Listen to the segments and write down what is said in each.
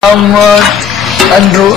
Um, uh, Andrew.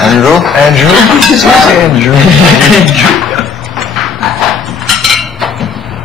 Andrew? Andrew? si Andrew.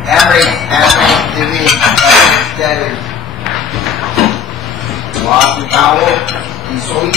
Henry, Henry, David, David. Wapong tao, isoy.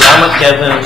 Salamat, Kevin.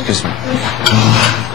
Excuse me.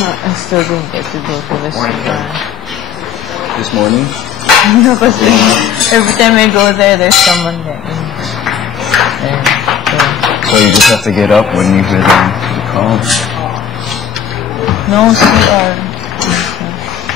No, I still didn't get to go to the store. This morning? No, kasi every time I go there, there's someone there. And, So you just have to get up when you hear them call. no CR.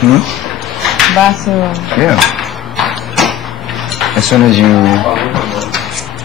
Hmm? Bathroom. Yeah. As soon as you...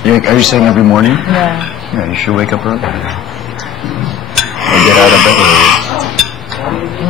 you are you saying every morning? Yeah. Yeah, you should wake up early. Or get out of bed early. 嗯。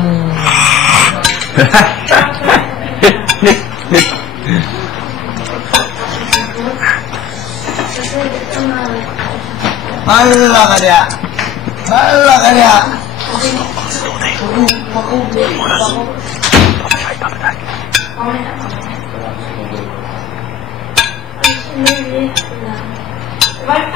哈哈哈哈哈！你你。完了，干爹！完了，干爹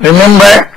！Remember?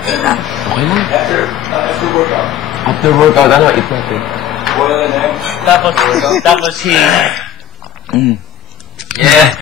Okay lang. After workout, After workout, ano, eat natin. Tapos, tapos si... Mm. Yeah.